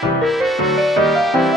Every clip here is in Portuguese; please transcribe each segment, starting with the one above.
Música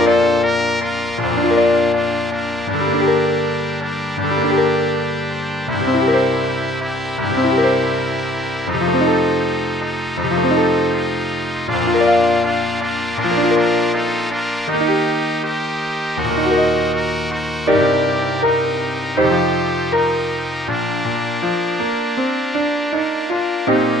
Música